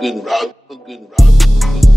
fucking rock, fucking rock.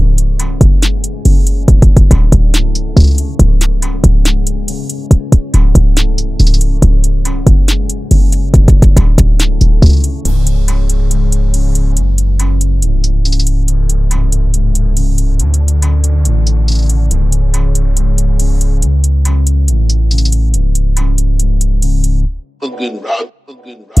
rock, good rock.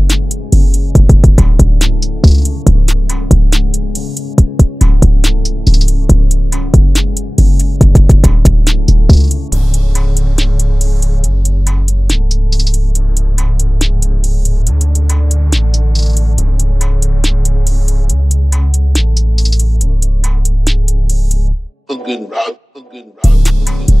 getting.